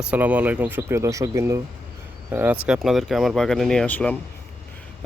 আসসালামু আলাইকুম, সুপ্রিয় দর্শক বিন্দু আজকে আপনাদেরকে আমার বাগানে নিয়ে আসলাম।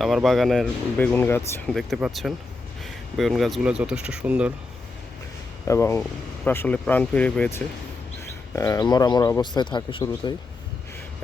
আমার বাগানের বেগুন গাছ দেখতে পাচ্ছেন। বেগুন গাছগুলো যথেষ্ট সুন্দর এবং আসলে প্রাণ ফিরে পেয়েছে। মরা মরা অবস্থায় থাকে শুরুতেই।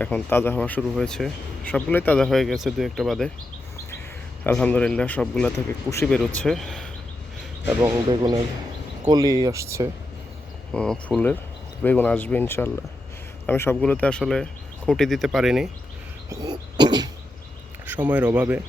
এখন তাজা হওয়া শুরু হয়েছে। সবগুলোই তাজা হয়ে গেছে দু একটা বাদে। আলহামদুলিল্লাহ সবগুলো থেকে কুশি বেরোচ্ছে এবং বেগুনের কলি আসছে ফুলের। বেগুন আসবে ইনশাল্লাহ আমি সবগুলোতে আসলে খুঁটি দিতে পারিনি। সময়ের অভাবে।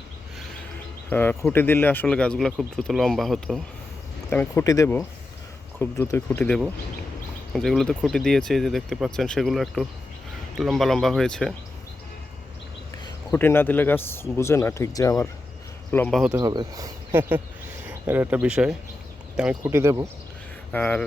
খুঁটি দিলে আসলে গাছগুলো খুব দ্রুত লম্বা হতো। আমি খুঁটি দেব। খুব দ্রুতই খুঁটি দেব। যেগুলোতে খুঁটি দিয়েছি যে দেখতে পাচ্ছেন, সেগুলো একটু লম্বা লম্বা হয়েছে। খুঁটি না দিলে গাছ বুঝে না ঠিক যে আমার লম্বা হতে হবে। এটা একটা বিষয়। আমি খুঁটি দেব। আর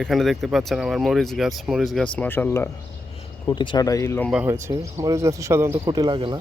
এখানে দেখতে পাচ্ছেন আমার মরিচ গাছ। মরিচ গাছ মাসাল্লাহ খুঁটি ছাড়াই লম্বা হয়েছে। মরিচ গাছে সাধারণত খুঁটি লাগে না।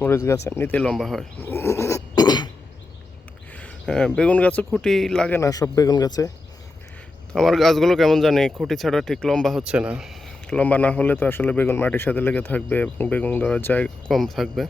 মরিচ গাছ এমনিতেই লম্বা হয়। হ্যাঁ, বেগুন গাছে খুঁটি লাগে না সব বেগুন গাছে। তো আমার গাছগুলো কেমন জানি খুঁটি ছাড়া ঠিক লম্বা হচ্ছে না। লম্বা না হলে তো আসলে বেগুন মাটির সাথে লেগে থাকবে এবং বেগুন দেওয়ার জায়গা কম থাকবে।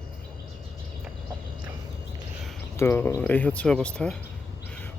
তো এই হচ্ছে অবস্থা।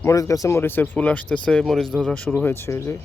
মরিচ গাছে মরিচের ফুল আসতেছে, মরিচ ধরা শুরু হয়েছে যে।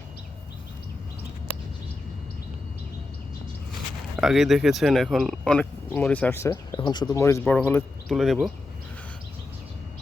আগেই দেখেছেন এখন অনেক মরিচ আসছে, এখন শুধু মরিচ বড় হলে তুলে নেব।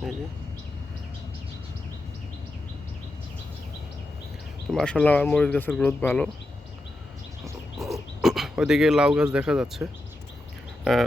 এই মার্শাল্লাহ আমার মরিচ গাছের গ্রোথ ভালো। ওইদিকে লাউ গাছ দেখা যাচ্ছে।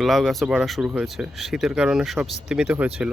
লাউ গাছও বাড়া শুরু হয়েছে। শীতের কারণে সব স্তিমিত হয়েছিল।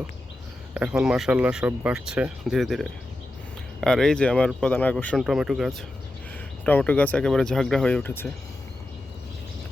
এখন মার্শাল্লাহ সব বাড়ছে ধীরে ধীরে। আর এই যে আমার প্রধান আকর্ষণ টমেটো গাছ। টমেটো গাছ একেবারে ঝাগড়া হয়ে উঠেছে।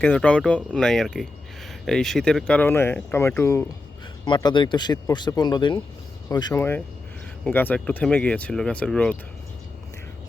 কিন্তু টমেটো নাই আর কি। এই শীতের কারণে টমেটো মাত্রাতিরিক্ত শীত পড়ছে পনেরো দিন। ওই সময় গাছ একটু থেমে গিয়েছিল গাছের গ্রোথ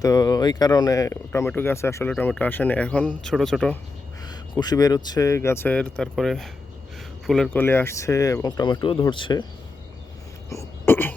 তো ওই কারণে টমেটো গাছে আসলে টমেটো আসেনি। এখন ছোট ছোট কুশি বেরোচ্ছে গাছের, তারপরে ফুলের কলে আসছে এবং টমেটো ধরছে।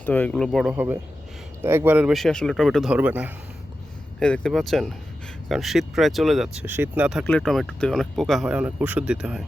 তো এগুলো বড় হবে। তো একবারের বেশি আসলে টমেটো ধরবে না। এই দেখতে পাচ্ছেন? কারণ শীত প্রায় চলে যাচ্ছে। শীত না থাকলে টমেটোতে অনেক পোকা হয়, অনেক ওষুধ দিতে হয়।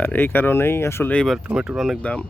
আর এই কারণেই আসলে এইবার টমেটোর অনেক দাম।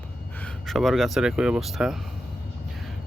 সবার গাছের একই অবস্থা।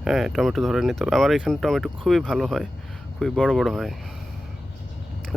হ্যাঁ টমেটো ধরে নিতে হবে। আমার এখানে টমেটো খুবই ভালো হয়, খুবই বড় বড় হয়।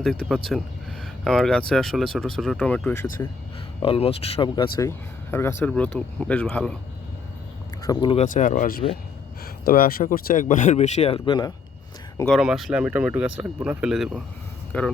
দেখতে পাচ্ছেন? আমার গাছে আসলে ছোট ছোট টমেটো এসেছে। অলমোস্ট সব গাছেই। আর গাছের ব্রত বেশ ভালো। সবগুলো গাছে আরও আসবে। তবে আশা করছি একবারের বেশি আসবে না। গরম আসলে আমি টমেটো গাছ রাখব না, ফেলে দেবো। কারণ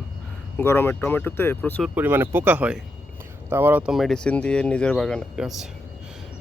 গরমের টমেটোতে প্রচুর পরিমাণে পোকা হয়। তো আমারও তো মেডিসিন দিয়ে নিজের বাগানের গাছ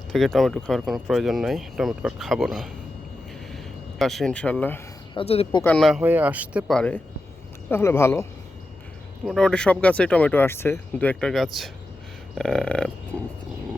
থেকে টমেটো খাওয়ার কোনো প্রয়োজন নাই, টমেটো আর খাব না। আসে ইনশাল্লাহ আর যদি পোকা না হয়ে আসতে পারে, তাহলে ভালো। মোটামুটি সব গাছেই টমেটো আসছে। দু একটা গাছ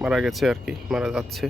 মারা গেছে আর কি, মারা যাচ্ছে।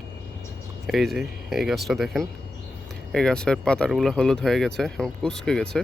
এই যে, এই গাছটা দেখেন। এই গাছের পাতাগুলো হলুদ হয়ে গেছে এবং কুচকে গেছে।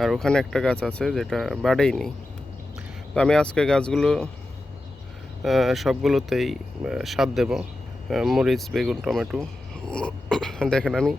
আর ওখানে একটা গাছ আছে যেটা বাড়েইনি তো আমি আজকে গাছগুলো সবগুলোতেই স্বাদ দেব। মরিচ, বেগুন, টমেটো। দেখেন আমি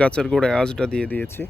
গাছের গোড়ায় আঁচটা দিয়ে দিয়েছি।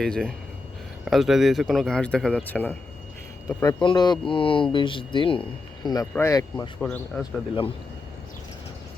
এই যে আঁচটা দিয়েছি, কোনো ঘাস দেখা যাচ্ছে না। তো প্রায় পনেরো বিশ দিন, না, প্রায় এক মাস পরে আমি আঁচটা দিলাম।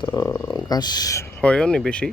তো ঘাস হয়ও নি বেশি।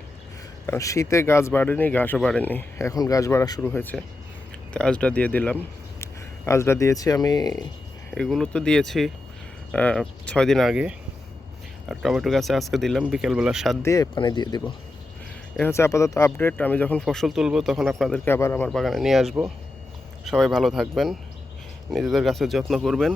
কারণ শীতে গাছ বাড়েনি, ঘাসও বাড়েনি। এখন গাছ বাড়া শুরু হয়েছে। তো আজটা দিয়ে দিলাম। আজটা দিয়েছি আমি, এগুলো তো দিয়েছি ছয় দিন আগে। আর টমেটো গাছে আজকে দিলাম, বিকেলবেলা সাত দিয়ে পানি দিয়ে দিব। এ হচ্ছে আপাতত আপডেট আমি যখন ফসল তুলবো, তখন আপনাদেরকে আবার আমার বাগানে নিয়ে আসব। সবাই ভালো থাকবেন। নিজেদের গাছের যত্ন করবেন।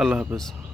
আল্লাহ হাফেজ।